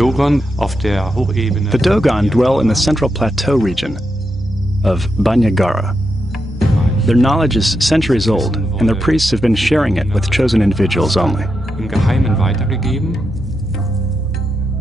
The Dogon dwell in the central plateau region of Bandiagara. Their knowledge is centuries old, and their priests have been sharing it with chosen individuals only. im Geheimen weitergegeben.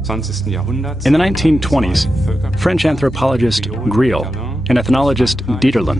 20. Jahrhunderts In the 1920s, French anthropologist Griaule and ethnologist Dieterlen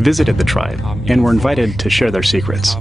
visited the tribe and were invited to share their secrets.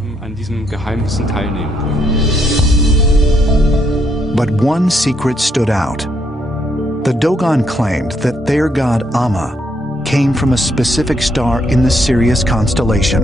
But one secret stood out. The Dogon claimed that their god Amma came from a specific star in the Sirius constellation,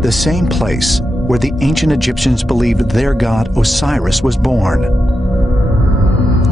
the same place where the ancient Egyptians believed their god Osiris was born.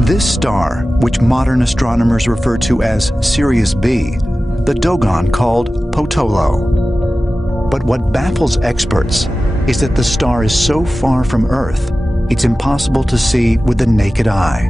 This star, which modern astronomers refer to as Sirius B, the Dogon called Potolo. But what baffles experts is that the star is so far from Earth, it's impossible to see with the naked eye.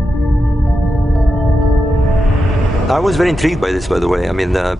I was very intrigued by this, by the way. I mean, uh,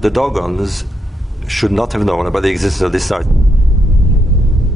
the Dogons should not have known about the existence of this star.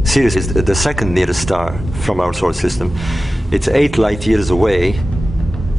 Sirius is the second nearest star from our solar system. It's eight light years away.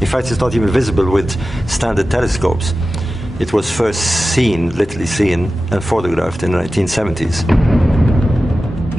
In fact, it's not even visible with standard telescopes. It was first seen, literally seen, and photographed in the 1970s.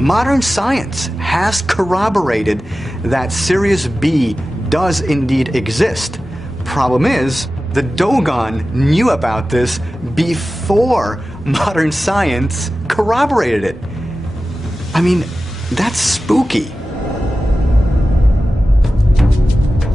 Modern science has corroborated that Sirius B does indeed exist. Problem is, the Dogon knew about this before modern science corroborated it. I mean, that's spooky.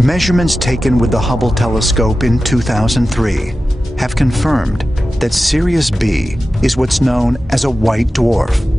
Measurements taken with the Hubble telescope in 2003 have confirmed that Sirius B is what's known as a white dwarf,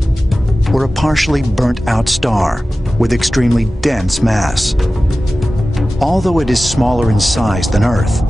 or a partially burnt out star with extremely dense mass. Although it is smaller in size than Earth,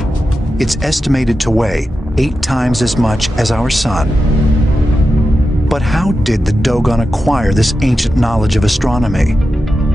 it's estimated to weigh eight times as much as our Sun. But how did the Dogon acquire this ancient knowledge of astronomy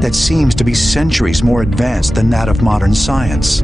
that seems to be centuries more advanced than that of modern science?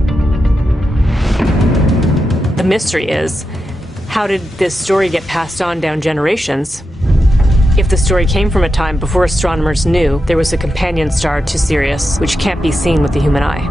The mystery is how did this story get passed on down generations? If the story came from a time before astronomers knew there was a companion star to Sirius, which can't be seen with the human eye.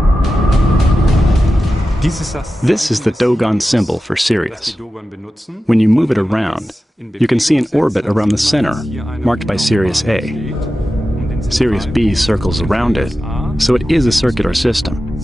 This is the Dogon symbol for Sirius. When you move it around, you can see an orbit around the center, marked by Sirius A. Sirius B circles around it, so it is a circular system.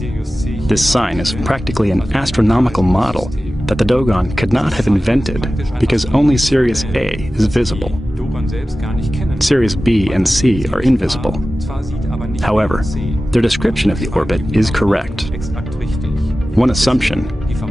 This sign is practically an astronomical model that the Dogon could not have invented because only Sirius A is visible. Dogon selbst gar nicht kennen. Sirius B and C are invisible. Zwar sieht, aber nicht However, their description of the orbit is correct. One assumption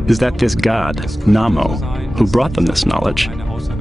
is that this god, Nommo, who brought them this knowledge,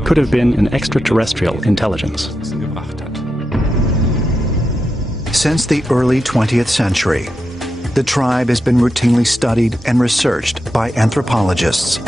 could have been an extraterrestrial intelligence. Wissen gebracht hat. Since the early 20th century, the tribe has been routinely studied and researched by anthropologists.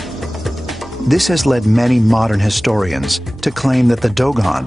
This has led many modern historians to claim that the Dogon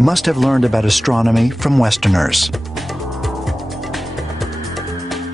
must have learned about astronomy from Westerners.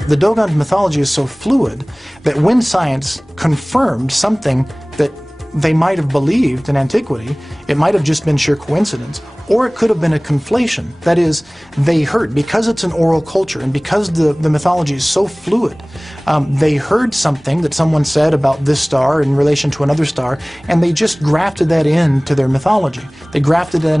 The Dogon mythology is so fluid that when science confirmed something that they might have believed in antiquity, it might have just been sheer coincidence, or it could have been a conflation. That is, they heard, because it's an oral culture and because the, the mythology is so fluid, um, they heard something that someone said about this star in relation to another star, and they just grafted that into their mythology. They grafted that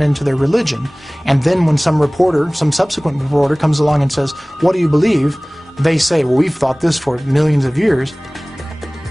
into their religion. And then when some reporter, some subsequent reporter, comes along and says, What do you believe? they say, Well, we've thought this for millions of years.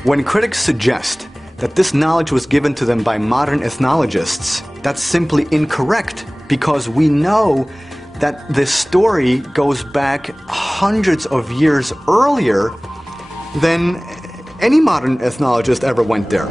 When critics suggest that this knowledge was given to them by modern ethnologists, that's simply incorrect because we know that this story goes back hundreds of years earlier than any modern ethnologist ever went there.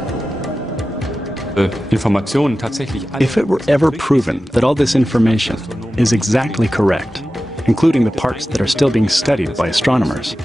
Informationen tatsächlich alle If it were ever proven that all this information is exactly correct, including the parts that are still being studied by astronomers,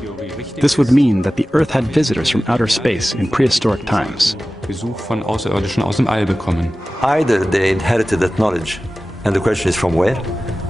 this would mean that the Earth had visitors from outer space in prehistoric times. Besuch von Außerirdischen aus dem All bekommen. Either they inherited that knowledge, and the question is from where?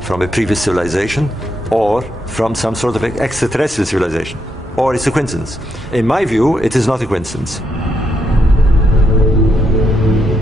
From a previous civilization, or from some sort of extraterrestrial civilization, or it's a coincidence. In my view, it is not a coincidence.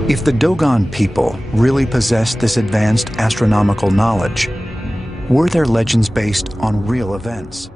If the Dogon people really possessed this advanced astronomical knowledge, were their legends based on real events?